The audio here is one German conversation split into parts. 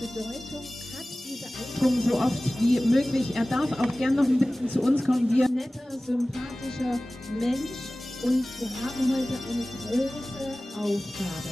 Bedeutung hat diese Einrichtung so oft wie möglich. Er darf auch gern noch ein bisschen zu uns kommen. Wir netter, sympathischer Mensch und wir haben heute eine große Aufgabe.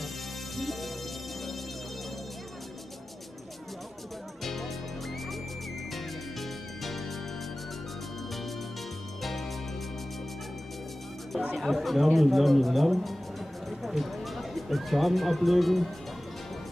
Lernen, lernen, lernen. Examen ablegen.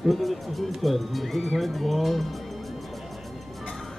Würde nicht gesund sein. Die Gesundheit war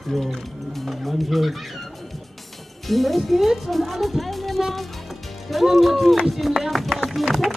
für manche Los geht's und alle Teilnehmer können natürlich den Lehrpfad nutzen.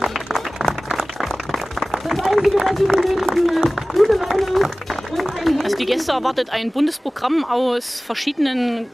Das Einzige, was sie benötigen, ist gute Laune und ein Handy. Also die Gäste erwartet ein Bundesprogramm aus verschiedenen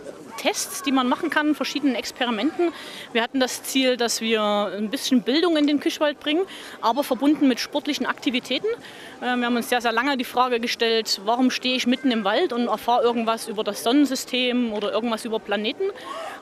Tests, die man machen kann, verschiedenen Experimenten. Wir hatten das Ziel, dass wir ein bisschen Bildung in den Küchwald bringen, aber verbunden mit sportlichen Aktivitäten. Äh, Wir haben uns sehr, sehr lange die Frage gestellt, warum stehe ich mitten im Wald und erfahre irgendwas über das Sonnensystem oder irgendwas über Planeten,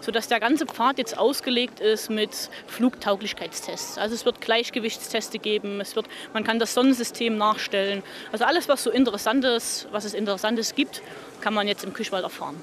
sodass der ganze Pfad jetzt ausgelegt ist mit Flugtauglichkeitstests. Also es wird Gleichgewichtsteste geben, es wird, man kann das Sonnensystem nachstellen. Also alles, was so Interessantes, was es Interessantes gibt, kann man jetzt im Küchwald erfahren.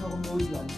Darum Wohlstand.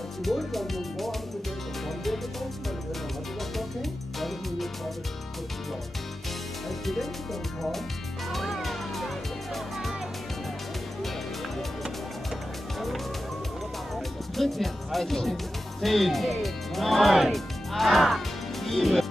Als die Wohllandung war, haben sie das haben wir gebraucht, meine Eltern hatten das noch nicht, weil es mir jetzt gerade kurz klar. Als die Wende dann kam, Rückwärts. also 10, 9, 8, 7,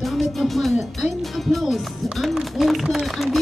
Damit nochmal einen Applaus an unsere AG.